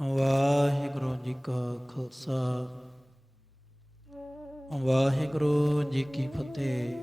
ਵਾਹਿਗੁਰੂ ਜੀ ਕਾ ਖਾਲਸਾ। ਵਾਹਿਗੁਰੂ ਜੀ ਕੀ ਫਤਿਹ।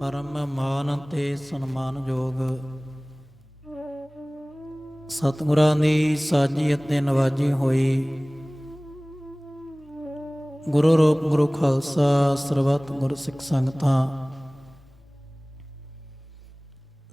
ਪਰਮ ਮਾਨ ਤੇ ਸਨਮਾਨਯੋਗ ਸਤਿਗੁਰਾਂ ਦੀ ਸਾਜੀ ਅਤੇ ਨਵਾਜੀ ਹੋਈ। ਗੁਰੂ ਰੂਪ ਗੁਰੂ ਖਾਲਸਾ, ਸਰਬੱਤ ਗੁਰ ਸਿੱਖ ਸੰਗਤਾਂ।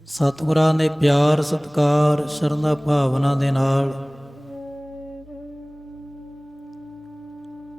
ਸਤਿਗੁਰਾਂ ਦੇ ਪਿਆਰ, ਸਤਿਕਾਰ, ਸ਼ਰਧਾ ਭਾਵਨਾ ਦੇ ਨਾਲ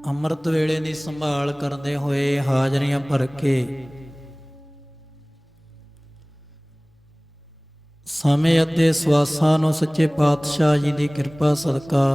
ਅੰਮ੍ਰਿਤ ਵੇਲੇ ਦੀ ਸੰਭਾਲ ਕਰਦੇ ਹੋਏ ਹਾਜ਼ਰੀਆਂ ਭਰ ਕੇ ਸਮੇਂ ਅਤੇ ਸਵਾਸਾਂ ਨੂੰ ਸੱਚੇ ਪਾਤਸ਼ਾਹ ਜੀ ਦੀ ਕਿਰਪਾ ਸਦਕਾ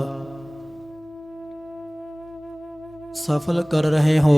ਸਫਲ ਕਰ ਰਹੇ ਹੋ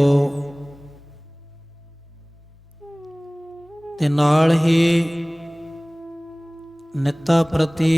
ਤੇ ਨਾਲ ਹੀ ਨਿੱਤਾ ਪ੍ਰਤੀ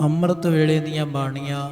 ਅੰਮ੍ਰਿਤ ਵੇਲੇ ਦੀਆਂ ਬਾਣੀਆਂ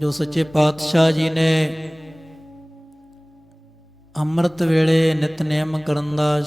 ਜੋ ਸੱਚੇ ਪਾਤਸ਼ਾਹ ਜੀ ਨੇ ਅੰਮ੍ਰਿਤ ਵੇਲੇ ਨਿਤਨੇਮ ਕਰਨ ਦਾ,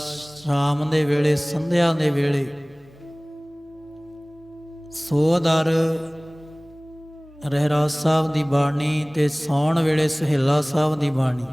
ਸ਼ਾਮ ਦੇ ਵੇਲੇ, ਸੰਧਿਆ ਦੇ ਵੇਲੇ ਸੋਦਰ ਰਹਿਰਾਸ ਸਾਹਿਬ ਦੀ ਬਾਣੀ ਤੇ ਸੌਣ ਵੇਲੇ ਸੁਹੇਲਾ ਸਾਹਿਬ ਦੀ ਬਾਣੀ।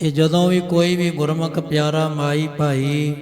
ਇਹ ਜਦੋਂ ਵੀ ਕੋਈ ਵੀ ਗੁਰਮੁਖ ਪਿਆਰਾ ਮਾਈ ਭਾਈ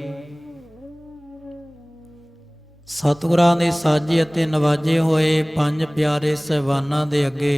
ਸਤਿਗੁਰਾਂ ਦੇ ਸਾਜੇ ਅਤੇ ਨਵਾਜੇ ਹੋਏ ਪੰਜ ਪਿਆਰੇ ਸਹਿਬਾਨਾਂ ਦੇ ਅੱਗੇ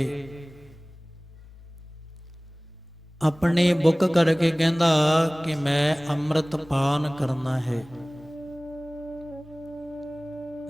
ਆਪਣੇ ਬੁੱਕ ਕਰਕੇ ਕਹਿੰਦਾ ਕਿ ਮੈਂ ਅੰਮ੍ਰਿਤ ਪਾਨ ਕਰਨਾ ਹੈ।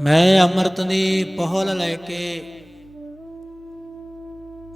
ਮੈਂ ਅੰਮ੍ਰਿਤ ਦੀ ਪਹਲ ਲੈ ਕੇ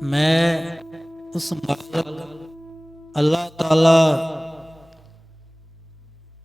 ਮੈਂ ਉਸ ਮਾਲਕ ਅੱਲਾਹ ਤਾਲਾ,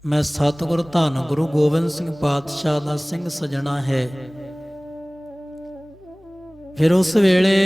ਮੈਂ ਸਤਿਗੁਰ ਧੰਨ ਗੁਰੂ ਗੋਬਿੰਦ ਸਿੰਘ ਪਾਤਸ਼ਾਹ ਦਾ ਸਿੰਘ ਸਜਣਾ ਹੈ। ਫਿਰ ਉਸ ਵੇਲੇ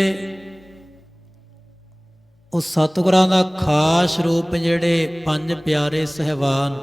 ਉਹ ਸਤਿਗੁਰਾਂ ਦਾ ਖਾਸ ਰੂਪ ਜਿਹੜੇ ਪੰਜ ਪਿਆਰੇ ਸਹਿਬਾਨ,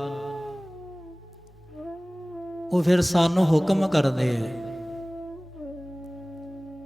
ਉਹ ਫਿਰ ਸਾਨੂੰ ਹੁਕਮ ਕਰਦੇ ਐ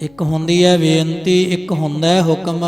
ਇੱਕ ਹੁੰਦੀ ਹੈ ਬੇਨਤੀ, ਇੱਕ ਹੁੰਦਾ ਹੈ ਹੁਕਮ।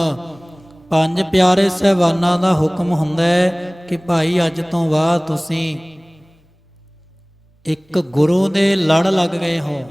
ਪੰਜ ਪਿਆਰੇ ਸਹਿਬਾਨਾਂ ਦਾ ਹੁਕਮ ਹੁੰਦਾ ਹੈ ਕਿ ਭਾਈ ਅੱਜ ਤੋਂ ਬਾਅਦ ਤੁਸੀਂ ਇੱਕ ਗੁਰੂ ਦੇ ਲੜ ਲੱਗ ਗਏ ਹੋ।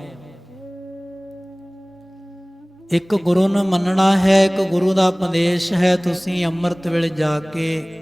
ਇੱਕ ਗੁਰੂ ਨੂੰ ਮੰਨਣਾ ਹੈ, ਇੱਕ ਗੁਰੂ ਦਾ ਉਪਦੇਸ਼ ਹੈ, ਤੁਸੀਂ ਅੰਮ੍ਰਿਤ ਵੇਲੇ ਜਾ ਕੇ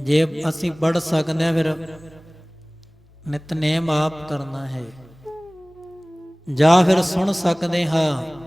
ਜੇ ਅਸੀਂ ਪੜ ਸਕਦੇ ਹਾਂ, ਫਿਰ ਨਿਤਨੇਮ ਆਪ ਕਰਨਾ ਹੈ। ਜਾਂ ਫਿਰ ਸੁਣ ਸਕਦੇ ਹਾਂ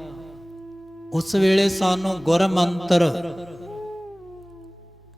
ਉਸ ਵੇਲੇ ਸਾਨੂੰ ਗੁਰ ਮੰਤਰ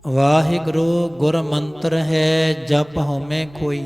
ਵਾਹਿਗੁਰੂ ਗੁਰ ਮੰਤਰ ਹੈ, ਜਪ ਹਉਮੈ ਕੋਈ।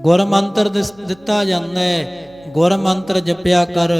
ਗੁਰ ਮੰਤਰ ਦਿੱਤਾ ਜਾਂਦਾ ਹੈ ਗੁਰ ਮੰਤਰ ਜਪਿਆ ਕਰ।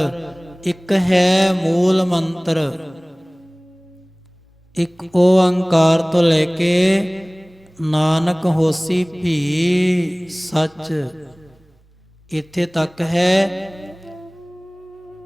ਇੱਕ ਹੈ ਮੂਲ ਮੰਤਰ। ਇੱਕ ਓੰਕਾਰ ਤੋਂ ਲੈ ਕੇ ਨਾਨਕ ਹੋਸੀ ਭੀ ਸੱਚ। ਇੱਥੇ ਤੱਕ ਹੈ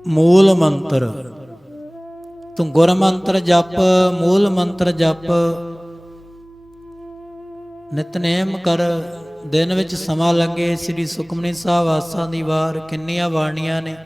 ਮੂਲ ਮੰਤਰ। ਤੂੰ ਗੁਰ ਮੰਤਰ ਜਪ, ਮੂਲ ਮੰਤਰ ਜਪ। ਨਿਤਨੇਮ ਕਰ, ਦਿਨ ਵਿੱਚ ਸਮਾਂ ਲੱਗੇ ਸ੍ਰੀ ਸੁਖਮਨੀ ਸਾਹਿਬ ਆਸਾਂ ਦੀ ਵਾਰ ਕਿੰਨੀਆਂ ਬਾਣੀਆਂ ਨੇ।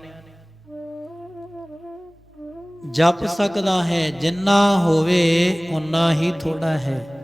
ਜਪ ਸਕਦਾ ਹੈ, ਜਿੰਨਾ ਹੋਵੇ ਉਨਾ ਹੀ ਥੋੜਾ ਹੈ।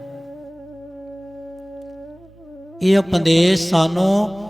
ਇਹ ਉਪਦੇਸ਼ ਸਾਨੂੰ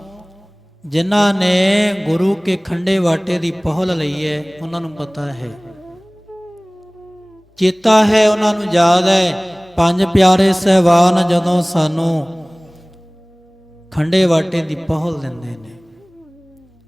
ਜਿਨ੍ਹਾਂ ਨੇ ਗੁਰੂ ਕੇ ਖੰਡੇ ਵਾਟੇ ਦੀ ਪਹਲ ਲਈ ਹੈ, ਉਹਨਾਂ ਨੂੰ ਪਤਾ ਹੈ। ਚੇਤਾ ਹੈ ਉਹਨਾਂ ਨੂੰ ਯਾਦ ਹੈ, ਪੰਜ ਪਿਆਰੇ ਸਹਿਬਾਨ ਜਦੋਂ ਸਾਨੂੰ ਖੰਡੇ ਵਾਟੇ ਦੀ ਪਹਲ ਦਿੰਦੇ ਨੇ।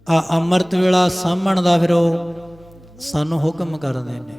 ਆ ਅੰਮ੍ਰਿਤ ਵੇਲਾ ਸਾਂਭਣ ਦਾ ਫਿਰ ਉਹ ਸਾਨੂੰ ਹੁਕਮ ਕਰਦੇ ਨੇ।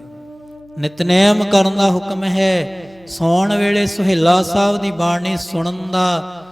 ਨਿਤਨੇਮ ਕਰਨ ਦਾ ਹੁਕਮ ਹੈ, ਸੌਣ ਵੇਲੇ ਸੁਹੇਲਾ ਸਾਹਿਬ ਦੀ ਬਾਣੀ ਸੁਣਨ ਦਾ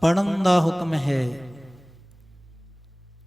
ਪੜਨ ਦਾ ਹੁਕਮ ਹੈ।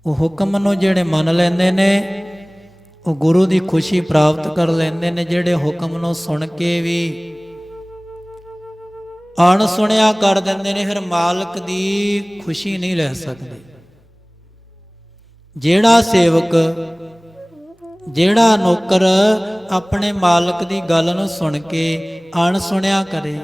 ਉਹ ਹੁਕਮ ਨੂੰ ਜਿਹੜੇ ਮੰਨ ਲੈਂਦੇ ਨੇ, ਉਹ ਗੁਰੂ ਦੀ ਖੁਸ਼ੀ ਪ੍ਰਾਪਤ ਕਰ ਲੈਂਦੇ ਨੇ, ਜਿਹੜੇ ਹੁਕਮ ਨੂੰ ਸੁਣ ਕੇ ਵੀ ਅਣ ਸੁਣਿਆ ਕਰ ਦਿੰਦੇ ਨੇ, ਫਿਰ ਮਾਲਕ ਦੀ ਖੁਸ਼ੀ ਨਹੀਂ ਲੈ ਸਕਦੇ। ਜਿਹੜਾ ਸੇਵਕ, ਜਿਹੜਾ ਨੌਕਰ ਆਪਣੇ ਮਾਲਕ ਦੀ ਗੱਲ ਨੂੰ ਸੁਣ ਕੇ ਅਣ ਸੁਣਿਆ ਕਰੇ,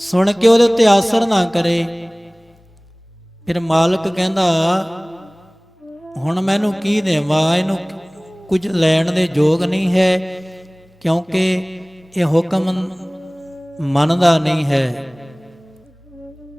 ਸੁਣ ਕੇ ਉਹਦੇ ਉੱਤੇ ਅਸਰ ਨਾ ਕਰੇ ਫਿਰ ਮਾਲਕ ਕਹਿੰਦਾ, ਹੁਣ ਮੈਨੂੰ ਕੀ ਦੇਵਾਂ? ਇਹਨੂੰ ਕੁਝ ਲੈਣ ਦੇ ਯੋਗ ਨਹੀਂ ਹੈ, ਕਿਉਂਕਿ ਇਹ ਹੁਕਮ ਮੰਨਦਾ ਨਹੀਂ ਹੈ।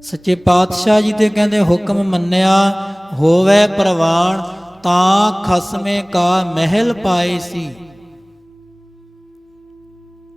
ਸੱਚੇ ਪਾਤਸ਼ਾਹ ਜੀ ਤੇ ਕਹਿੰਦੇ, ਹੁਕਮ ਮੰਨਿਆ ਹੋਵੇ ਪ੍ਰਵਾਨ, ਤਾਂ ਖਸਮੇ ਕਾ ਮਹਿਲ ਪਾਏ ਸੀ।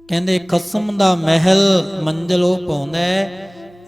ਕਹਿੰਦੇ, ਖਸਮ ਦਾ ਮਹਿਲ ਮੰਜ਼ਲ ਉਹ ਪਾਉਂਦਾ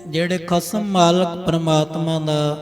ਜਿਹੜੇ ਖਸਮ ਮਾਲਕ ਪ੍ਰਮਾਤਮਾ ਦਾ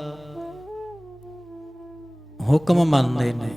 ਹੁਕਮ ਮੰਨਦੇ ਨੇ,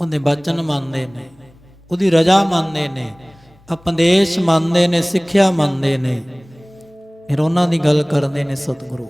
ਉਹਦੇ ਬਚਨ ਮੰਨਦੇ ਨੇ, ਉਹਦੀ ਰਜ਼ਾ ਮੰਨਦੇ ਨੇ, ਉਪਦੇਸ਼ ਮੰਨਦੇ ਨੇ, ਸਿੱਖਿਆ ਮੰਨਦੇ ਨੇ, ਫਿਰ ਉਹਨਾਂ ਦੀ ਗੱਲ ਕਰਦੇ ਨੇ ਸਤਿਗੁਰੂ।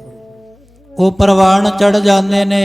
ਉਹ ਪ੍ਰਵਾਨ ਚੜ ਜਾਂਦੇ ਨੇ,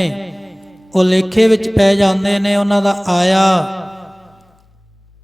ਉਹ ਲੇਖੇ ਵਿੱਚ ਪੈ ਜਾਂਦੇ ਨੇ, ਉਹਨਾਂ ਦਾ ਆਇਆ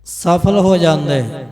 ਸਫਲ ਹੋ ਜਾਂਦਾ ਹੈ।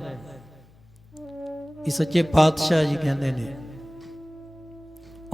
ਇਹ ਸੱਚੇ ਪਾਤਸ਼ਾਹ ਜੀ ਕਹਿੰਦੇ ਨੇ,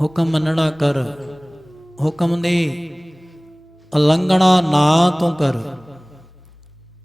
ਹੁਕਮ ਮੰਨਣਾ ਕਰ, ਹੁਕਮ ਦੀ ਉਲੰਘਣਾ ਨਾ ਤੂੰ ਕਰ।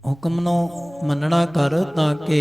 ਹੁਕਮ ਨੂੰ ਮੰਨਣਾ ਕਰ ਤਾਂ ਕਿ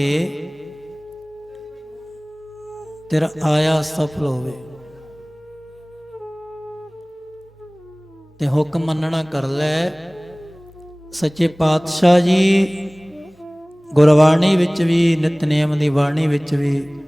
ਤੇਰਾ ਆਇਆ ਸਫਲ ਹੋਵੇ। ਤੇ ਹੁਕਮ ਮੰਨਣਾ ਕਰ ਲੈ, ਸੱਚੇ ਪਾਤਸ਼ਾਹ ਜੀ ਗੁਰਬਾਣੀ ਵਿੱਚ ਵੀ, ਨਿਤਨੇਮ ਦੀ ਬਾਣੀ ਵਿੱਚ ਵੀ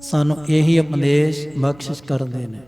ਸਾਨੂੰ ਇਹੀ ਉਪਦੇਸ਼ ਬਖਸ਼ਿਸ਼ ਕਰਦੇ ਨੇ।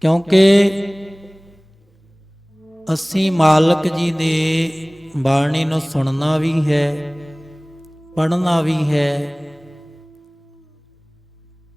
ਕਿਉਂਕਿ ਅਸੀਂ ਮਾਲਕ ਜੀ ਦੇ ਬਾਣੀ ਨੂੰ ਸੁਣਨਾ ਵੀ ਹੈ, ਪੜ੍ਹਨਾ ਵੀ ਹੈ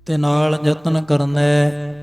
ਤੇ ਨਾਲ ਯਤਨ ਕਰਨਾ ਹੈ,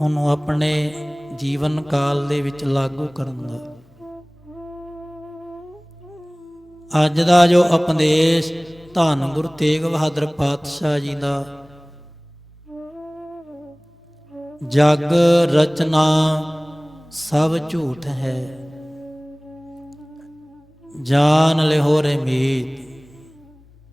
ਉਹਨੂੰ ਆਪਣੇ ਜੀਵਨ ਕਾਲ ਦੇ ਵਿੱਚ ਲਾਗੂ ਕਰਨ ਦਾ। ਅੱਜ ਦਾ ਜੋ ਉਪਦੇਸ਼, ਧੰਨ ਗੁਰੂ ਤੇਗ ਬਹਾਦਰ ਪਾਤਸ਼ਾਹ ਜੀ ਦਾ। ਜਗ ਰਚਨਾ ਸਭ ਝੂਠ ਹੈ। ਜਾਨ ਲਿਹੋ ਰੇ ਮੀਤ।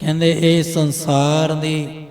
ਕਹਿੰਦੇ ਇਹ ਸੰਸਾਰ ਦੀ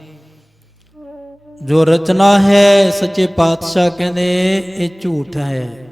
ਜੋ ਰਚਨਾ ਹੈ, ਸੱਚੇ ਪਾਤਸ਼ਾਹ ਕਹਿੰਦੇ ਇਹ ਝੂਠ ਹੈ।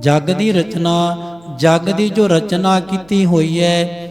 ਜਗ ਦੀ ਰਚਨਾ, ਜਗ ਦੀ ਜੋ ਰਚਨਾ ਕੀਤੀ ਹੋਈ ਹੈ,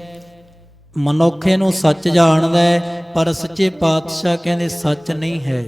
ਮਨੁੱਖੇ ਨੂੰ ਸੱਚ ਜਾਣਦਾ ਹੈ, ਪਰ ਸੱਚੇ ਪਾਤਸ਼ਾਹ ਕਹਿੰਦੇ ਸੱਚ ਨਹੀਂ ਹੈ।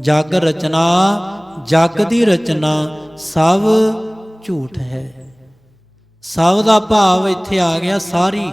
ਜਗ ਰਚਨਾ, ਜਗ ਦੀ ਰਚਨਾ ਸਭ ਝੂਠ ਹੈ। ਸਭ ਦਾ ਭਾਵ ਇੱਥੇ ਆ ਗਿਆ ਸਾਰੀ।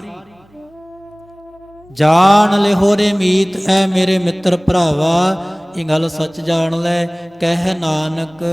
ਜਾਣ ਲਿਹੋ ਰੇ ਮੀਤ, ਐ ਮੇਰੇ ਮਿੱਤਰ ਭਰਾਵਾ ਇਹ ਗੱਲ ਸੱਚ ਜਾਣ ਲੈ, ਕਹਿ ਨਾਨਕ,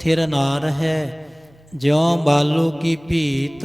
ਥਿਰ ਨਾ ਰਹੈ। ਜਿਉ ਬਾਲੂ ਕੀ ਭੀਤ,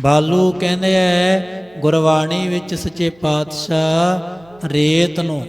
ਬਾਲੂ ਕਹਿੰਦੇ ਐ, ਗੁਰਬਾਣੀ ਵਿੱਚ ਸੱਚੇ ਪਾਤਸ਼ਾਹ ਰੇਤ ਨੂੰ।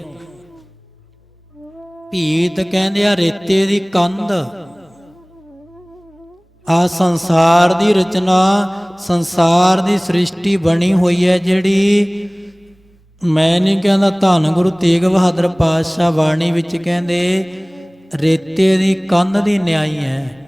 ਭੀਤ ਕਹਿੰਦੇ ਆ ਰੇਤੇ ਦੀ ਕੰਧ। ਆ ਸੰਸਾਰ ਦੀ ਰਚਨਾ, ਸੰਸਾਰ ਦੀ ਸ੍ਰਿਸ਼ਟੀ ਬਣੀ ਹੋਈ ਹੈ ਜਿਹੜੀ ਮੈਂ ਨਹੀਂ ਕਹਿੰਦਾ ਧੰਨ ਗੁਰੂ ਤੇਗ ਬਹਾਦਰ ਪਾਤਸ਼ਾਹ ਬਾਣੀ ਵਿੱਚ ਕਹਿੰਦੇ, ਰੇਤੇ ਦੀ ਕੰਧ ਦੀ ਨਿਆਈ ਹੈ।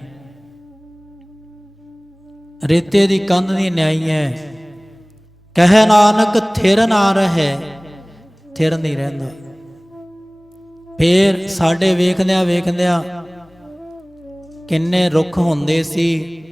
ਰੇਤੇ ਦੀ ਕੰਧ ਦੀ ਨਿਆਈ ਹੈ। ਕਹਿ ਨਾਨਕ, ਥਿਰ ਨਾ ਰਹੇ। ਥਿਰ ਨਹੀਂ ਰਹਿੰਦਾ। ਫੇਰ ਸਾਡੇ ਵੇਖਦਿਆਂ ਵੇਖਦਿਆਂ ਕਿੰਨੇ ਰੁੱਖ ਹੁੰਦੇ ਸੀ,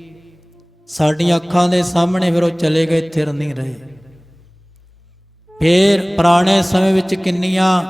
ਸਾਡੀਆਂ ਅੱਖਾਂ ਦੇ ਸਾਹਮਣੇ ਫਿਰ ਉਹ ਚਲੇ ਗਏ, ਥਿਰ ਨਹੀਂ ਰਹੇ। ਫੇਰ ਪੁਰਾਣੇ ਸਮੇਂ ਵਿੱਚ ਕਿੰਨੀਆਂ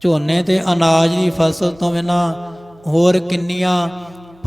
ਝੋਨੇ ਤੇ ਅਨਾਜ ਦੀ ਫਸਲ ਤੋਂ ਬਿਨਾ ਹੋਰ ਕਿੰਨੀਆਂ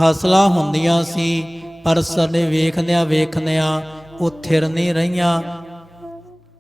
ਫਸਲਾਂ ਹੁੰਦੀਆਂ ਸੀ, ਪਰ ਸਾਡੇ ਵੇਖਦਿਆਂ ਵੇਖਦਿਆਂ ਉਹ ਥਿਰ ਨਹੀਂ ਰਹੀਆਂ,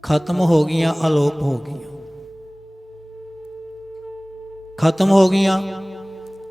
ਖਤਮ ਹੋ ਗਈਆਂ, ਅਲੋਪ ਹੋ ਗਈਆਂ। ਖਤਮ ਹੋ ਗਈਆਂ।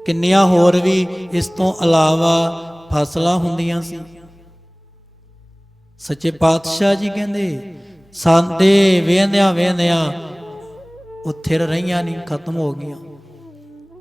ਕਿੰਨੀਆਂ ਹੋਰ ਵੀ ਇਸ ਤੋਂ ਇਲਾਵਾ ਫਸਲਾਂ ਹੁੰਦੀਆਂ ਸੀ। ਸੱਚੇ ਪਾਤਸ਼ਾਹ ਜੀ ਕਹਿੰਦੇ ਸਾਦੇ ਵੇਂਦਿਆਂ ਵੇਂਦਿਆਂ ਉਹ ਥਿਰ ਰਹੀਆਂ ਨਹੀਂ ਖਤਮ ਹੋ ਗਈਆਂ।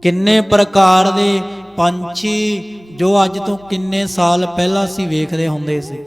ਕਿੰਨੇ ਪ੍ਰਕਾਰ ਦੇ ਪੰਛੀ ਜੋ ਅੱਜ ਤੋਂ ਕਿੰਨੇ ਸਾਲ ਪਹਿਲਾਂ ਸੀ ਵੇਖਦੇ ਹੁੰਦੇ ਸੀ।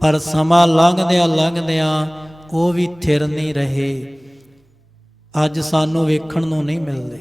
ਪਰ ਸਮਾਂ ਲੰਘਦਿਆਂ ਲੰਘਦਿਆਂ ਉਹ ਵੀ ਥਿਰ ਨਹੀਂ ਰਹੇ। ਅੱਜ ਸਾਨੂੰ ਵੇਖਣ ਨੂੰ ਨਹੀਂ ਮਿਲਦੇ।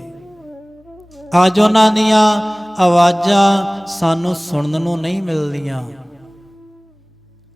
ਅੱਜ ਉਹਨਾਂ ਦੀਆਂ ਆਵਾਜ਼ਾਂ ਸਾਨੂੰ ਸੁਣਨ ਨੂੰ ਨਹੀਂ ਮਿਲਦੀਆਂ।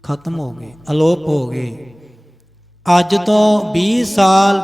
ਖਤਮ ਹੋ ਗਏ, ਅਲੋਪ ਹੋ ਗਏ। ਅੱਜ ਤੋਂ 20 ਸਾਲ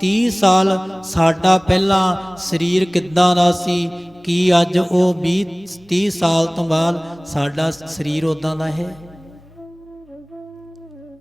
30 ਸਾਲ ਸਾਡਾ ਪਹਿਲਾਂ ਸਰੀਰ ਕਿੱਦਾਂ ਦਾ ਸੀ, ਕੀ ਅੱਜ ਉਹ 20 30 ਸਾਲ ਤੋਂ ਬਾਅਦ ਸਾਡਾ ਸਰੀਰ ਉਦਾਂ ਦਾ ਹੈ?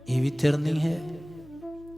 ਇਹ ਵੀ ਥਿਰ ਨਹੀਂ ਹੈ।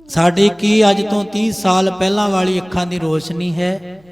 ਸਾਡੀ ਕੀ ਅੱਜ ਤੋਂ 30 ਸਾਲ ਪਹਿਲਾਂ ਵਾਲੀ ਅੱਖਾਂ ਦੀ ਰੋਸ਼ਨੀ ਹੈ?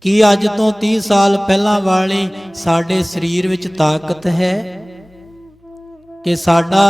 ਕੀ ਅੱਜ ਤੋਂ 30 ਸਾਲ ਪਹਿਲਾਂ ਵਾਲੀ ਸਾਡੇ ਸਰੀਰ ਵਿੱਚ ਤਾਕਤ ਹੈ? ਕਿ ਸਾਡਾ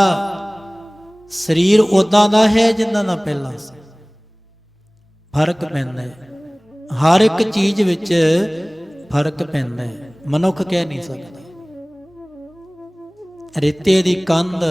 ਸਰੀਰ ਉਦਾਂ ਦਾ ਹੈ ਜਿੱਦਾਂ ਦਾ ਪਹਿਲਾਂ ਸੀ। ਫ਼ਰਕ ਪੈਂਦਾ ਹੈ। ਹਰ ਇੱਕ ਚੀਜ਼ ਵਿੱਚ ਫ਼ਰਕ ਪੈਂਦਾ ਹੈ। ਮਨੁੱਖ ਕਹਿ ਨਹੀਂ ਸਕਦਾ। ਰੇਤੇ ਦੀ ਕੰਧ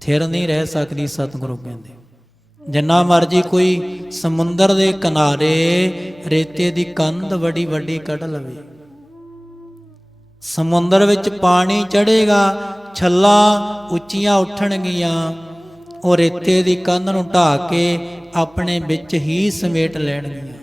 ਥਿਰ ਨਹੀਂ ਰਹਿ ਸਕਦੀ ਸਤਿਗੁਰੂ ਕਹਿੰਦੇ। ਜਿੰਨਾ ਮਰਜ਼ੀ ਕੋਈ ਸਮੁੰਦਰ ਦੇ ਕਿਨਾਰੇ ਰੇਤੇ ਦੀ ਕੰਧ ਵੱਡੀ ਵੱਡੀ ਕੱਢ ਲਵੇ। ਸਮੁੰਦਰ ਵਿੱਚ ਪਾਣੀ ਚੜੇਗਾ ਛੱਲਾਂ ਉੱਚੀਆਂ ਉੱਠਣਗੀਆਂ। ਉਹ ਰੇਤੇ ਦੀ ਕੰਧ ਨੂੰ ਢਾ ਕੇ ਆਪਣੇ ਵਿੱਚ ਹੀ ਸਮੇਟ ਲੈਣਗੀਆਂ।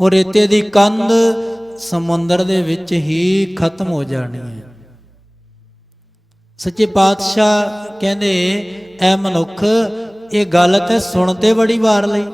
ਉਹ ਰੇਤੇ ਦੀ ਕੰਧ ਸਮੁੰਦਰ ਦੇ ਵਿੱਚ ਹੀ ਖਤਮ ਹੋ ਜਾਣੀ ਹੈ ਸੱਚੇ ਪਾਤਸ਼ਾਹ ਕਹਿੰਦੇ, ਐ ਮਨੁੱਖ, ਇਹ ਗੱਲ ਤੇ ਸੁਣ ਤੇ ਬੜੀ ਵਾਰ ਲਈ।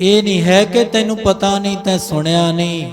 ਇਹ ਨਹੀਂ ਹੈ ਕਿ ਤੈਨੂੰ ਪਤਾ ਨਹੀਂ, ਤੈ ਸੁਣਿਆ ਨਹੀਂ।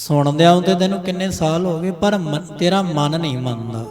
ਸੁਣਦਿਆਂ ਤੇ ਤੈਨੂੰ ਕਿੰਨੇ ਸਾਲ ਹੋ ਗਏ, ਪਰ ਮਨ- ਤੇਰਾ ਮਨ ਨਹੀਂ ਮੰਨਦਾ।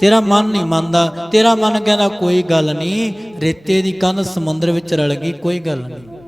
ਤੇਰਾ ਮਨ ਨਹੀਂ ਮੰਨਦਾ, ਤੇਰਾ ਮਨ ਕਹਿੰਦਾ, ਕੋਈ ਗੱਲ ਨਹੀਂ, ਰੇਤੇ ਦੀ ਕੰਧ ਸਮੁੰਦਰ ਵਿੱਚ ਰਲ ਗਈ, ਕੋਈ ਗੱਲ ਨਹੀਂ।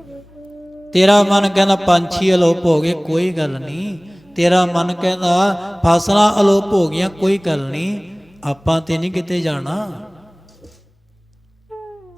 ਤੇਰਾ ਮਨ ਕਹਿੰਦਾ, ਪੰਛੀ ਅਲੋਪ ਹੋ ਗਏ, ਕੋਈ ਗੱਲ ਨਹੀਂ। ਤੇਰਾ ਮਨ ਕਹਿੰਦਾ, ਫਸਲਾਂ ਅਲੋਪ ਹੋ ਗਈਆਂ, ਕੋਈ ਗੱਲ ਨਹੀਂ। ਆਪਾਂ ਤੇ ਨਹੀਂ ਕਿਤੇ ਜਾਣਾ।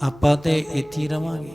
ਆਪਾਂ ਤੇ ਇੱਥੇ ਰਵਾਂਗੇ।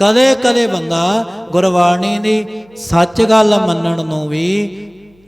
ਕਦੇ ਕਦੇ ਬੰਦਾ ਗੁਰਬਾਣੀ ਦੀ ਸੱਚ ਗੱਲ ਮੰਨਣ ਨੂੰ ਵੀ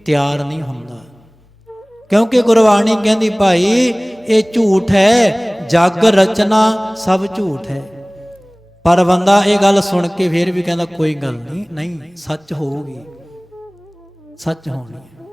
ਤਿਆਰ ਨਹੀਂ ਹੁੰਦਾ। ਕਿਉਂਕਿ ਗੁਰਬਾਣੀ ਕਹਿੰਦੀ ਭਾਈ, ਇਹ ਝੂਠ ਹੈ, ਜਗ ਰਚਨਾ ਸਭ ਝੂਠ ਹੈ। ਪਰ ਬੰਦਾ ਇਹ ਗੱਲ ਸੁਣ ਕੇ ਫਿਰ ਵੀ ਕਹਿੰਦਾ ਕੋਈ ਗੱਲ ਨਹੀਂ ਨਹੀਂ, ਸੱਚ ਹੋਊਗੀ। ਸੱਚ ਹੋਣੀ ਹੈ।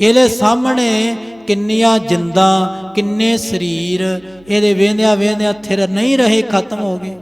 ਇਹਦੇ ਸਾਹਮਣੇ ਕਿੰਨੀਆਂ ਜਿੰਦਾਂ, ਕਿੰਨੇ ਸਰੀਰ, ਇਹਦੇ ਵੇਂਦਿਆਂ ਵੇਂਦਿਆਂ ਥਿਰ ਨਹੀਂ ਰਹੇ, ਖਤਮ ਹੋ ਗਏ।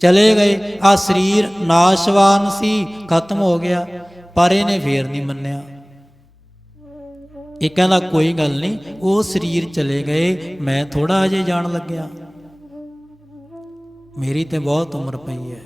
ਚਲੇ ਗਏ। ਆ ਸਰੀਰ ਨਾਸ਼ਵਾਨ ਸੀ, ਖਤਮ ਹੋ ਗਿਆ, ਪਰ ਇਹਨੇ ਫੇਰ ਨਹੀਂ ਮੰਨਿਆ। ਇਹ ਕਹਿੰਦਾ, ਕੋਈ ਗੱਲ ਨਹੀਂ, ਉਹ ਸਰੀਰ ਚਲੇ ਗਏ, ਮੈਂ ਥੋੜਾ ਅਜੇ ਜਾਣ ਲੱਗਿਆ। ਮੇਰੀ ਤੇ ਬਹੁਤ ਉਮਰ ਪਈ ਹੈ।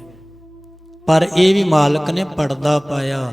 ਪਰ ਇਹ ਵੀ ਮਾਲਕ ਨੇ ਪਰਦਾ ਪਾਇਆ।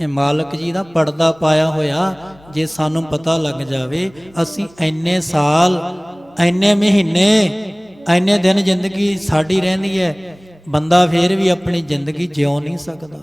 ਇਹ ਮਾਲਕ ਜੀ ਦਾ ਪਰਦਾ ਪਾਇਆ ਹੋਇਆ, ਜੇ ਸਾਨੂੰ ਪਤਾ ਲੱਗ ਜਾਵੇ, ਅਸੀਂ ਐਨੇ ਸਾਲ ਐਨੇ ਮਹੀਨੇ ਐਨੇ ਦਿਨ ਜ਼ਿੰਦਗੀ ਸਾਡੀ ਰਹਿੰਦੀ ਹੈ, ਬੰਦਾ ਫੇਰ ਵੀ ਆਪਣੀ ਜ਼ਿੰਦਗੀ ਜਿਉ ਨਹੀਂ ਸਕਦਾ।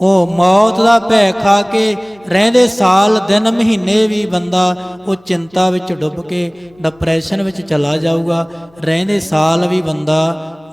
ਉਹ ਮੌਤ ਦਾ ਭੈ ਖਾ ਕੇ ਰਹਿੰਦੇ ਸਾਲ, ਦਿਨ, ਮਹੀਨੇ ਵੀ ਬੰਦਾ ਉਹ ਚਿੰਤਾ ਵਿੱਚ ਡੁੱਬ ਕੇ ਡਿਪਰੈਸ਼ਨ ਵਿੱਚ ਚਲਾ ਜਾਊਗਾ। ਰਹਿੰਦੇ ਸਾਲ ਵੀ ਬੰਦਾ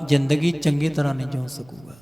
ਜ਼ਿੰਦਗੀ ਚੰਗੀ ਤਰ੍ਹਾਂ ਨਹੀਂ ਜਿਉ ਸਕੂਗਾ।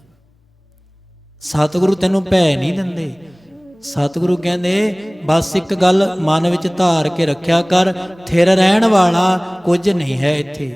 ਸਤਿਗੁਰੂ ਤੈਨੂੰ ਭੈ ਨਹੀਂ ਦਿੰਦੇ। ਸਤਿਗੁਰੂ ਕਹਿੰਦੇ, ਬਸ ਇੱਕ ਗੱਲ ਮਨ ਵਿੱਚ ਧਾਰ ਕੇ ਰੱਖਿਆ ਕਰ, ਥਿਰ ਰਹਿਣ ਵਾਲਾ ਕੁਝ ਨਹੀਂ ਹੈ ਇੱਥੇ।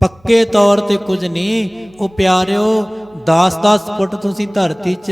ਪੱਕੇ ਤੌਰ ਤੇ ਕੁਝ ਨਹੀਂ, ਉਹ ਪਿਆਰਿਓ 10-10 ਫੁੱਟ ਤੁਸੀਂ ਧਰਤੀ 'ਚ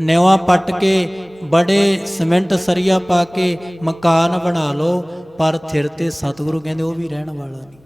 ਨਿਵਾ ਪੱਟ ਕੇ, ਬੜੇ ਸਿਮੈਂਟ ਸਰੀਆ ਪਾ ਕੇ ਮਕਾਨ ਬਣਾ ਲਓ, ਪਰ ਥਿਰ ਤੇ ਸਤਿਗੁਰੂ ਕਹਿੰਦੇ ਉਹ ਵੀ ਰਹਿਣ ਵਾਲਾ ਨਹੀਂ।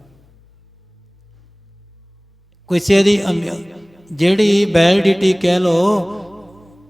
ਕਿਸੇ ਦੀ ਜਿਹੜੀ ਵੈਲਿਡਿਟੀ ਕਹਿ ਲੋ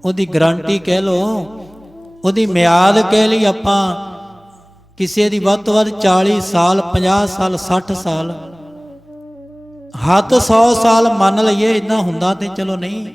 ਉਹਦੀ ਗਾਰੰਟੀ ਕਹਿ ਲੋ ਉਹਦੀ ਮਿਆਦ ਕਹਿ ਲਈ ਆਪਾਂ, ਕਿਸੇ ਦੀ ਵੱਧ ਤੋਂ ਵੱਧ 40 ਸਾਲ 50 ਸਾਲ 60 ਸਾਲ। ਹੱਦ 100 ਸਾਲ ਮੰਨ ਲਈਏ ਇਦਾਂ ਹੁੰਦਾ ਤੇ ਚਲੋ ਨਹੀਂ।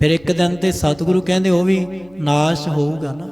ਫਿਰ ਇੱਕ ਦਿਨ ਤੇ ਸਤਿਗੁਰੂ ਕਹਿੰਦੇ, ਉਹ ਵੀ ਨਾਸ਼ ਹੋਊਗਾ ਨਾ।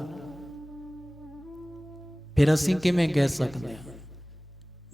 ਫਿਰ ਅਸੀਂ ਕਿਵੇਂ ਕਹਿ ਸਕਦੇ ਹਾਂ?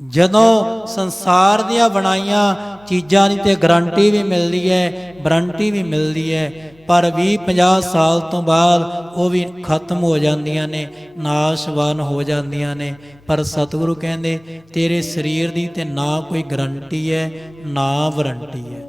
ਜਦੋਂ ਸੰਸਾਰ ਦੀਆਂ ਬਣਾਈਆਂ ਚੀਜ਼ਾਂ ਦੀ ਤੇ ਗਾਰੰਟੀ ਵੀ ਮਿਲਦੀ ਹੈ, ਵਾਰੰਟੀ ਵੀ ਮਿਲਦੀ ਹੈ, ਪਰ 20 50 ਸਾਲ ਤੋਂ ਬਾਅਦ ਉਹ ਵੀ ਖਤਮ ਹੋ ਜਾਂਦੀਆਂ ਨੇ, ਨਾਸ਼ਵਾਨ ਹੋ ਜਾਂਦੀਆਂ ਨੇ। ਪਰ ਸਤਿਗੁਰੂ ਕਹਿੰਦੇ, ਤੇਰੇ ਸਰੀਰ ਦੀ ਤੇ ਨਾ ਕੋਈ ਗਾਰੰਟੀ ਹੈ, ਨਾ ਵਾਰੰਟੀ ਹੈ।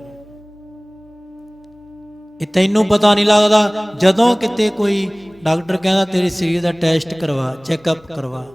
ਇਹ ਤੈਨੂੰ ਪਤਾ ਨਹੀਂ ਲੱਗਦਾ, ਜਦੋਂ ਕਿਤੇ ਕੋਈ ਡਾਕਟਰ ਕਹਿੰਦਾ ਤੇਰੇ ਸਰੀਰ ਦਾ ਟੈਸਟ ਕਰਵਾ, ਚੈੱਕਅਪ ਕਰਵਾ।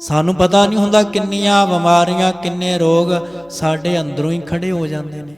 ਸਾਨੂੰ ਪਤਾ ਨਹੀਂ ਹੁੰਦਾ ਕਿੰਨੀਆਂ ਬਿਮਾਰੀਆਂ, ਕਿੰਨੇ ਰੋਗ ਸਾਡੇ ਅੰਦਰੋਂ ਹੀ ਖੜੇ ਹੋ ਜਾਂਦੇ ਨੇ।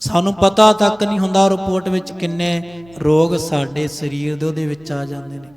ਸਾਨੂੰ ਪਤਾ ਤੱਕ ਨਹੀਂ ਹੁੰਦਾ ਰਿਪੋਰਟ ਵਿੱਚ ਕਿੰਨੇ ਰੋਗ ਸਾਡੇ ਸਰੀਰ ਦੇ ਉਹਦੇ ਵਿੱਚ ਆ ਜਾਂਦੇ ਨੇ।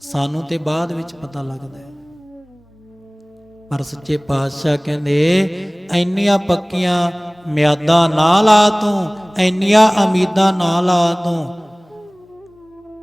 ਸਾਨੂੰ ਤੇ ਬਾਅਦ ਵਿੱਚ ਪਤਾ ਲੱਗਦਾ ਹੈ। ਪਰ ਸੱਚੇ ਪਾਤਸ਼ਾਹ ਕਹਿੰਦੇ, ਇੰਨੀਆਂ ਪੱਕੀਆਂ ਮਿਆਦਾਂ ਨਾ ਲਾ ਤੂੰ, ਇੰਨੀਆਂ ਉਮੀਦਾਂ ਨਾ ਲਾ ਤੂੰ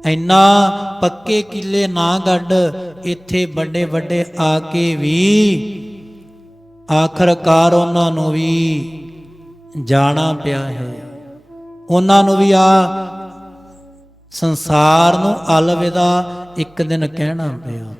ਇੰਨਾ ਪੱਕੇ ਕਿੱਲੇ ਨਾ ਗੱਡ, ਇੱਥੇ ਵੱਡੇ ਵੱਡੇ ਆ ਕੇ ਵੀ। ਆਖਰਕਾਰ ਉਹਨਾਂ ਨੂੰ ਵੀ ਜਾਣਾ ਪਿਆ ਹੈ। ਉਹਨਾਂ ਨੂੰ ਵੀ ਆ ਸੰਸਾਰ ਨੂੰ ਅਲਵਿਦਾ ਇੱਕ ਦਿਨ ਕਹਿਣਾ ਪਿਆ।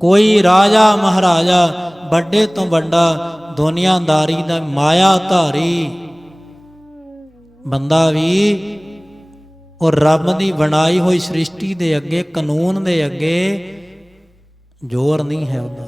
ਕੋਈ ਰਾਜਾ ਮਹਾਰਾਜਾ ਵੱਡੇ ਤੋਂ ਵੱਡਾ ਦੁਨੀਆਦਾਰੀ ਦਾ ਮਾਇਆ ਧਾਰੀ ਬੰਦਾ ਵੀ ਉਹ ਰੱਬ ਦੀ ਬਣਾਈ ਹੋਈ ਸ੍ਰਿਸ਼ਟੀ ਦੇ ਅੱਗੇ, ਕਾਨੂੰਨ ਦੇ ਅੱਗੇ ਜ਼ੋਰ ਨਹੀਂ ਹੈ ਉਹਦਾ।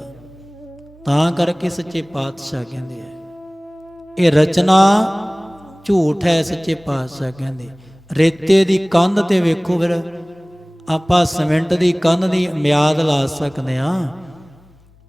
ਤਾਂ ਕਰਕੇ ਸੱਚੇ ਪਾਤਸ਼ਾਹ ਕਹਿੰਦੇ ਆ, ਇਹ ਰਚਨਾ ਝੂਠ ਹੈ ਸੱਚੇ ਪਾਤਸ਼ਾਹ ਕਹਿੰਦੇ। ਰੇਤੇ ਦੀ ਕੰਧ ਤੇ ਵੇਖੋ ਫਿਰ, ਆਪਾਂ ਸਿਮੈਂਟ ਦੀ ਕੰਧ ਦੀ ਮਿਆਦ ਲਾ ਸਕਦੇ ਆ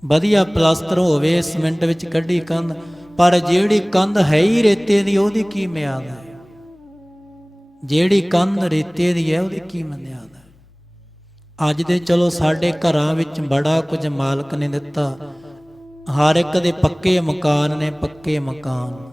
ਵਧੀਆ ਪਲਾਸਟਰ ਹੋਵੇ, ਸਿਮੈਂਟ ਵਿੱਚ ਕੱਢੀ ਕੰਧ, ਪਰ ਜਿਹੜੀ ਕੰਧ ਹੈ ਹੀ ਰੇਤੇ ਦੀ, ਉਹਦੀ ਕੀ ਮਿਆਦ ਹੈ? ਜਿਹੜੀ ਕੰਧ ਰੇਤੇ ਦੀ ਹੈ, ਉਹਦੀ ਕੀ ਮਿਆਦ ਹੈ ਅੱਜ ਦੇ ਚਲੋ ਸਾਡੇ ਘਰਾਂ ਵਿੱਚ ਬੜਾ ਕੁਝ ਮਾਲਕ ਨੇ ਦਿੱਤਾ। ਹਰ ਇੱਕ ਦੇ ਪੱਕੇ ਮਕਾਨ ਨੇ ਪੱਕੇ ਮਕਾਨ।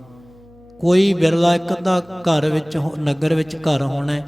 ਕੋਈ ਬਿਰਲਾ ਇੱਕ ਅੱਧਾ ਘਰ ਵਿੱਚ ਹੋ- ਨਗਰ ਵਿੱਚ ਘਰ ਹੋਣਾ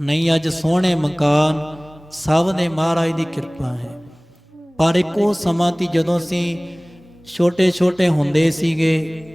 ਨਹੀਂ, ਅੱਜ ਸੋਹਣੇ ਮਕਾਨ ਸਭ ਨੇ ਮਹਾਰਾਜ ਦੀ ਕਿਰਪਾ ਹੈ। ਪਰ ਇੱਕੋ ਸਮਾਂ ਤੀ ਜਦੋਂ ਅਸੀਂ ਛੋਟੇ ਛੋਟੇ ਹੁੰਦੇ ਸੀਗੇ,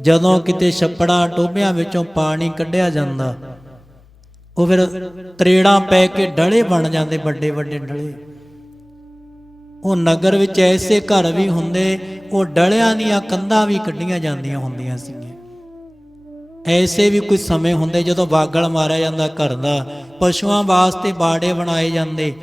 ਜਦੋਂ ਕਿਤੇ ਛੱਪੜਾਂ ਟੋਭਿਆਂ ਵਿੱਚੋਂ ਪਾਣੀ ਕੱਢਿਆ ਜਾਂਦਾ। ਉਹ ਫਿਰ ਤਰੇੜਾਂ ਪੈ ਕੇ ਡਲੇ ਬਣ ਜਾਂਦੇ ਵੱਡੇ ਵੱਡੇ ਡਲੇ। ਉਹ ਨਗਰ ਵਿੱਚ ਐਸੇ ਘਰ ਵੀ ਹੁੰਦੇ, ਉਹ ਡਲਿਆਂ ਦੀਆਂ ਕੰਧਾਂ ਵੀ ਕੱਢੀਆਂ ਜਾਂਦੀਆਂ ਹੁੰਦੀਆਂ ਸੀ ਐਸੇ ਵੀ ਕੋਈ ਸਮੇਂ ਹੁੰਦੇ ਜਦੋਂ ਬਾਗਲ ਮਾਰਿਆ ਜਾਂਦਾ ਘਰ ਦਾ, ਪਸ਼ੂਆਂ ਵਾਸਤੇ ਬਾੜੇ ਬਣਾਏ ਜਾਂਦੇ।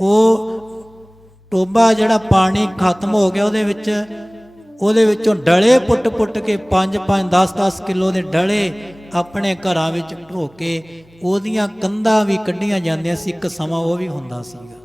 ਉਹ ਟੋਬਾ ਜਿਹੜਾ ਪਾਣੀ ਖਤਮ ਹੋ ਗਿਆ ਉਹਦੇ ਵਿੱਚ, ਉਹਦੇ ਵਿੱਚੋਂ ਡਲੇ ਪੁੱਟ-ਪੁੱਟ ਕੇ 5-5 10-10 ਕਿਲੋ ਦੇ ਡਲੇ। ਆਪਣੇ ਘਰਾਂ ਵਿੱਚ ਢੋ ਕੇ ਉਹਦੀਆਂ ਕੰਧਾਂ ਵੀ ਕੱਢੀਆਂ ਜਾਂਦੀਆਂ ਸੀ, ਇੱਕ ਸਮਾਂ ਉਹ ਵੀ ਹੁੰਦਾ ਸੀਗਾ।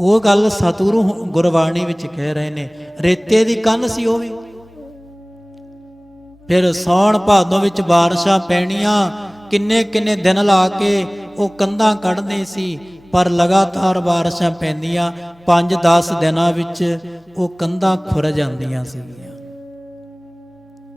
ਉਹ ਗੱਲ ਸਤਿਗੁਰੂ ਗੁਰਬਾਣੀ ਵਿੱਚ ਕਹਿ ਰਹੇ ਨੇ, ਰੇਤੇ ਦੀ ਕੰਧ ਸੀ ਉਹ ਵੀ। ਫਿਰ ਸੌਣ ਭਾਦੋਂ ਵਿੱਚ ਬਾਰਿਸ਼ਾਂ ਪੈਣੀਆਂ ਕਿੰਨੇ ਕਿੰਨੇ ਦਿਨ ਲਾ ਕੇ ਉਹ ਕੰਧਾਂ ਕੱਢਦੇ ਸੀ, ਪਰ ਲਗਾਤਾਰ ਬਾਰਿਸ਼ਾਂ ਪੈਂਦੀਆਂ 5-10 ਦਿਨਾਂ ਵਿੱਚ ਉਹ ਕੰਧਾਂ ਖੁਰ ਜਾਂਦੀਆਂ ਸੀਗੀਆਂ।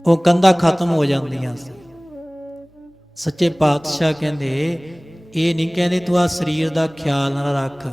ਉਹ ਕੰਧਾਂ ਖਤਮ ਹੋ ਜਾਂਦੀਆਂ ਸੀ। ਸੱਚੇ ਪਾਤਸ਼ਾਹ ਕਹਿੰਦੇ, ਇਹ ਨਹੀਂ ਕਹਿੰਦੇ ਤੂੰ ਆ ਸਰੀਰ ਦਾ ਖਿਆਲ ਨਾ ਰੱਖ,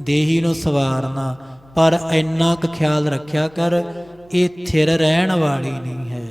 ਦੇਹੀ ਨੂੰ ਸਵਾਰਨਾ ਪਰ ਇੰਨਾ ਕੁ ਖਿਆਲ ਰੱਖਿਆ ਕਰ, ਇਹ ਥਿਰ ਰਹਿਣ ਵਾਲੀ ਨਹੀਂ ਹੈ।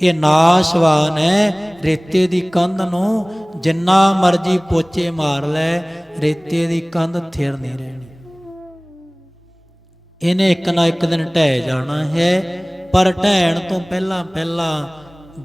ਇਹ ਨਾਸ਼ਵਾਨ ਹੈ, ਰੇਤੇ ਦੀ ਕੰਧ ਨੂੰ ਜਿੰਨਾ ਮਰਜ਼ੀ ਪੋਚੇ ਮਾਰ ਲੈ, ਰੇਤੇ ਦੀ ਕੰਧ ਥਿਰ ਨਹੀਂ ਰਹਿਣੀ। ਇਹਨੇ ਇੱਕ ਨਾ ਇੱਕ ਦਿਨ ਢਹਿ ਜਾਣਾ ਹੈ ਪਰ ਢਹਿਣ ਤੋਂ ਪਹਿਲਾਂ ਪਹਿਲਾਂ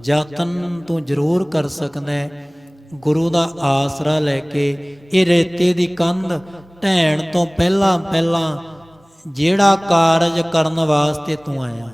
ਯਤਨ ਤੂੰ ਜ਼ਰੂਰ ਕਰ ਸਕਦਾ ਗੁਰੂ ਦਾ ਆਸਰਾ ਲੈ ਕੇ ਇਹ ਰੇਤੇ ਦੀ ਕੰਧ ਢਹਿਣ ਤੋਂ ਪਹਿਲਾਂ ਪਹਿਲਾਂ ਜਿਹੜਾ ਕਾਰਜ ਕਰਨ ਵਾਸਤੇ ਤੂੰ ਆਇਆ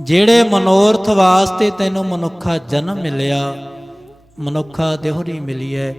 ਜਿਹੜੇ ਮਨੋਰਥ ਵਾਸਤੇ ਤੈਨੂੰ ਮਨੁੱਖਾ ਜਨਮ ਮਿਲਿਆ, ਮਨੁੱਖਾ ਦੇਹਰੀ ਮਿਲੀ ਹੈ,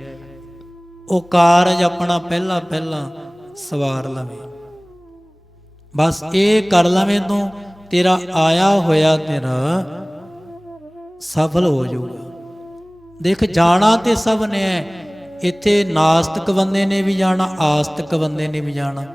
ਉਹ ਕਾਰਜ ਆਪਣਾ ਪਹਿਲਾ ਪਹਿਲਾ ਸਵਾਰ ਲਵੇਂ। ਬਸ ਇਹ ਕਰ ਲਵੇਂ ਤੂੰ ਤੇਰਾ ਆਇਆ ਹੋਇਆ ਤੇਰਾ ਸਫਲ ਹੋ ਜਾਊਗਾ। ਦੇਖ, ਜਾਣਾ ਤੇ ਸਭ ਨੇ, ਇੱਥੇ ਨਾਸਤਕ ਬੰਦੇ ਨੇ ਵੀ ਜਾਣਾ, ਆਸਤਕ ਬੰਦੇ ਨੇ ਵੀ ਜਾਣਾ।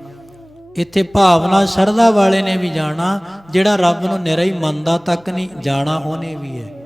ਇੱਥੇ ਭਾਵਨਾ, ਸ਼ਰਧਾ ਵਾਲੇ ਨੇ ਵੀ ਜਾਣਾ, ਜਿਹੜਾ ਰੱਬ ਨੂੰ ਨਿਰਾ ਹੀ ਮੰਨਦਾ ਤੱਕ ਨਹੀਂ, ਜਾਣਾ ਉਹਨੇ ਵੀ ਹੈ।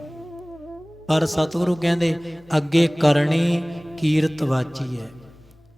ਪਰ ਸਤਿਗੁਰੂ ਕਹਿੰਦੇ, ਅੱਗੇ ਕਰਨੀ ਕੀਰਤ ਵਾਚੀ ਹੈ।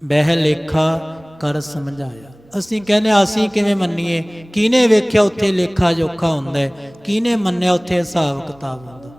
ਬਹਿ ਲੇਖਾ ਕਰ ਸਮਝਾਇਆ। ਅਸੀਂ ਕਹਿੰਦੇ ਹਾਂ, ਅਸੀਂ ਕਿਵੇਂ ਮੰਨੀਏ? ਕਿਹਨੇ ਵੇਖਿਆ ਉੱਥੇ ਲੇਖਾ ਜੋਖਾ ਹੁੰਦਾ ਹੈ? ਕਿਹਨੇ ਮੰਨਿਆ ਉੱਥੇ ਹਿਸਾਬ ਕਿਤਾਬ ਹੁੰਦਾ?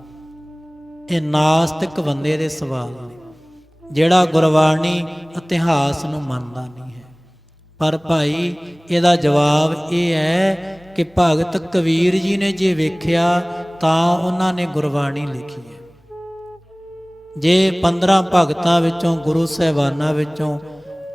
ਇਹ ਨਾਸਤਿਕ ਬੰਦੇ ਦੇ ਸਵਾਲ ਨੇ ਜਿਹੜਾ ਗੁਰਬਾਣੀ ਇਤਿਹਾਸ ਨੂੰ ਮੰਨਦਾ ਨਹੀਂ ਹੈ। ਪਰ ਭਾਈ ਇਹਦਾ ਜਵਾਬ ਇਹ ਹੈ ਕਿ ਭਗਤ ਕਬੀਰ ਜੀ ਨੇ ਜੇ ਵੇਖਿਆ ਤਾਂ ਉਹਨਾਂ ਨੇ ਗੁਰਬਾਣੀ ਲਿਖੀ ਹੈ। ਜੇ 15 ਭਗਤਾਂ ਵਿੱਚੋਂ ਗੁਰੂ ਸਾਹਿਬਾਨਾਂ ਵਿੱਚੋਂ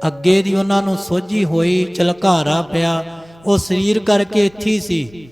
ਅੱਗੇ ਦੀ ਉਹਨਾਂ ਨੂੰ ਸੋਝੀ ਹੋਈ ਚਲਕਾਰਾ ਪਿਆ। ਉਹ ਸਰੀਰ ਕਰਕੇ ਇੱਥੇ ਸੀ।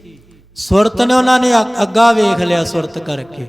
ਸੁਰਤ ਨੇ ਉਹਨਾਂ ਨੇ ਅੱਗਾ ਵੇਖ ਲਿਆ ਸੁਰਤ ਕਰਕੇ।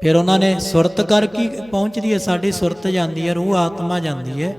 ਫਿਰ ਉਹਨਾਂ ਨੇ ਸੁਰਤ ਕਰਕੇ ਪਹੁੰਚਦੀ ਹੈ। ਸਾਡੀ ਸੁਰਤ ਜਾਂਦੀ ਹੈ, ਰੂਹ ਆਤਮਾ ਜਾਂਦੀ ਹੈ।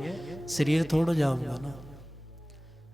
ਸਰੀਰ ਥੋੜਾ ਜਾਊਗਾ ਨਾ।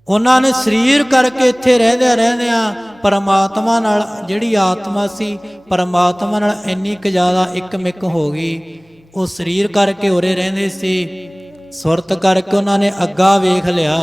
ਉਹਨਾਂ ਨੇ ਸਰੀਰ ਕਰਕੇ ਇੱਥੇ ਰਹਿੰਦੇ ਰਹਿੰਦਿਆਂ ਪਰਮਾਤਮਾ ਨਾਲ ਜਿਹੜੀ ਆਤਮਾ ਸੀ, ਪਰਮਾਤਮਾ ਨਾਲ ਇੰਨੀ ਕੁ ਜ਼ਿਆਦਾ ਇੱਕਮਿਕ ਹੋ ਗਈ। ਉਹ ਸਰੀਰ ਕਰਕੇ ਉਰੇ ਰਹਿੰਦੇ ਸੀ। ਸੁਰਤ ਕਰਕੇ ਉਹਨਾਂ ਨੇ ਅੱਗਾ ਵੇਖ ਲਿਆ।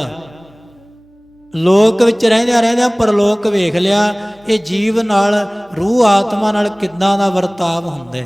ਲੋਕ ਵਿੱਚ ਰਹਿੰਦਿਆਂ ਰਹਿੰਦਿਆਂ ਪਰਲੋਕ ਵੇਖ ਲਿਆ, ਇਹ ਜੀਵ ਨਾਲ, ਰੂਹ ਆਤਮਾ ਨਾਲ ਕਿੱਦਾਂ ਦਾ ਵਰਤਾਵ ਹੁੰਦਾ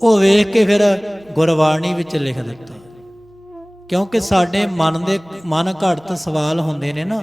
ਉਹ ਵੇਖ ਕੇ ਫਿਰ ਗੁਰਬਾਣੀ ਵਿੱਚ ਲਿਖ ਦਿੱਤਾ। ਕਿਉਂਕਿ ਸਾਡੇ ਮਨ ਦੇ ਮਨ ਘੜਤ ਸਵਾਲ ਹੁੰਦੇ ਨੇ ਨਾ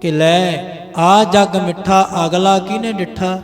ਕਿ ਲੈ, ਆ ਜੱਗ ਮਿੱਠਾ, ਅਗਲਾ ਕਿਹਨੇ ਡਿੱਠਾ?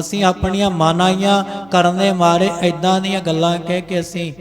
ਅਸੀਂ ਆਪਣੀਆਂ ਮਾਨਾਈਆਂ ਕਰਨ ਦੇ ਮਾਰੇ ਐਦਾਂ ਦੀਆਂ ਗੱਲਾਂ ਕਹਿ ਕੇ ਅਸੀਂ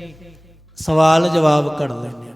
ਸਵਾਲ ਜਵਾਬ ਕਰ ਲੈਂਦੇ ਹਾਂ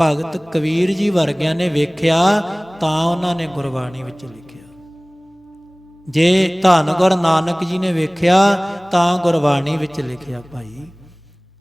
ਭਗਤ ਕਬੀਰ ਜੀ ਵਰਗਿਆਂ ਨੇ ਵੇਖਿਆ ਤਾਂ ਉਹਨਾਂ ਨੇ ਗੁਰਬਾਣੀ ਵਿੱਚ ਲਿਖਿਆ। ਜੇ ਧੰਨ ਗੁਰ ਨਾਨਕ ਜੀ ਨੇ ਵੇਖਿਆ ਤਾਂ ਗੁਰਬਾਣੀ ਵਿੱਚ ਲਿਖਿਆ ਭਾਈ।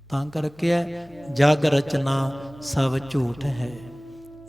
ਤਾਂ ਕਰਕੇ ਹੈ, ਜਗ ਰਚਨਾ ਸਭ ਝੂਠ ਹੈ।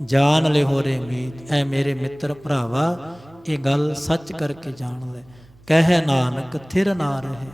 ਜਾਣ ਲੈ ਹੋਰੇ ਮੀਤ ਐ ਮੇਰੇ ਮਿੱਤਰ ਭਰਾਵਾ ਇਹ ਗੱਲ ਸੱਚ ਕਰਕੇ ਜਾਣ ਲੈ। ਕਹਿ ਨਾਨਕ ਥਿਰ ਨਾ ਰਹੇ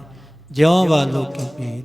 ਜਿਉ ਵਾਲੋ ਕੀ ਪੀਤ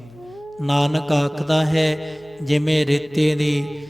ਨਾਨਕ ਆਖਦਾ ਹੈ, ਜਿਵੇਂ ਰੇਤੇ ਦੀ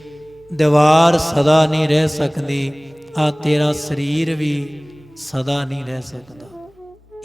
ਦੀਵਾਰ ਸਦਾ ਨਹੀਂ ਰਹਿ ਸਕਦੀ, ਆ ਤੇਰਾ ਸਰੀਰ ਵੀ ਸਦਾ ਨਹੀਂ ਰਹਿ ਸਕਦਾ।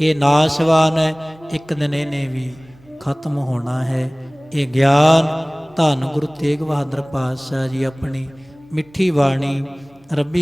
ਇਹ ਨਾਸ਼ਵਾਨ ਹੈ, ਇੱਕ ਦਿਨ ਇਹਨੇ ਵੀ ਖਤਮ ਹੋਣਾ ਹੈ। ਇਹ ਗਿਆਨ ਧੰਨ ਗੁਰੂ ਤੇਗ ਬਹਾਦਰ ਪਾਤਸ਼ਾਹ ਜੀ ਆਪਣੀ ਮਿੱਠੀ ਬਾਣੀ ਰੱਬੀ